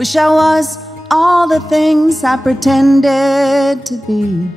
Wish I was all the things I pretended to be,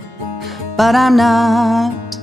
but I'm not.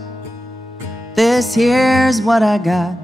This here's what I got.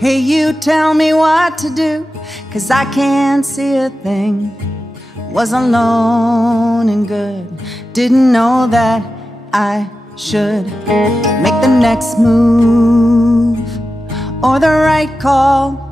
Hey, you tell me what to do, cause I can't see a thing. Was alone and good, didn't know that I should make the next move or the right call.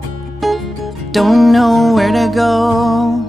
Don't know where to go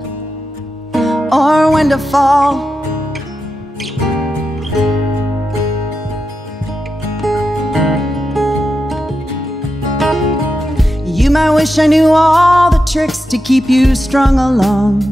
or when to fall. You might wish I knew all the tricks to keep you strung along,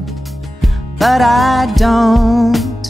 but I don't,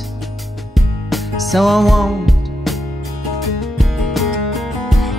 so I won't.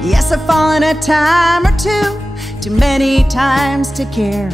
Yes, I've fallen a time or two, too many times to care.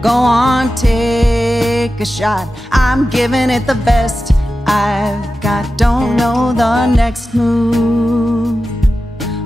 Go on, take a shot. I'm giving it the best I've got. Don't know the next move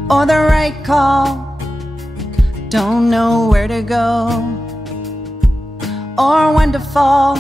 or the right call. Don't know where to go or when to fall.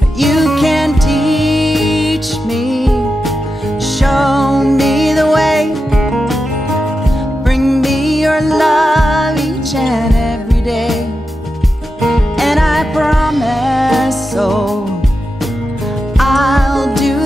But you can teach me,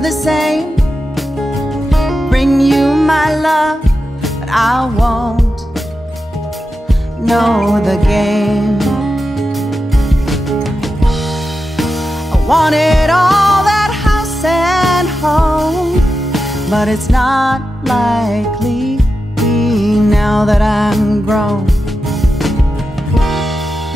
the same. Bring you my love, but I won't know the game. I wanted all that house and home, but it's not likely now that I'm grown.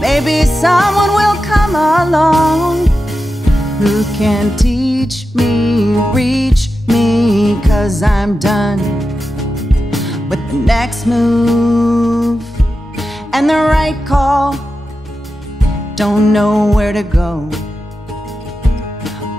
Maybe someone will come along who can teach me, reach me, cause I'm done with the next move and the right call. Don't know where to go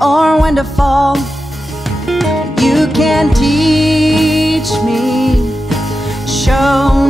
or when to fall. You can teach me, show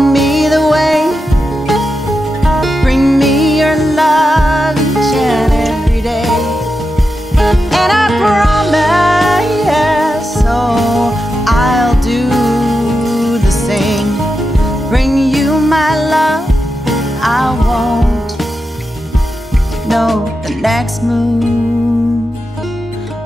know the next move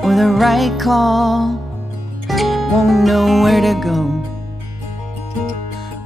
or the right call. Won't know where to go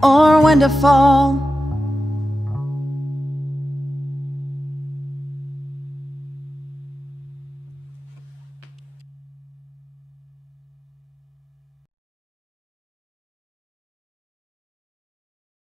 or when to fall.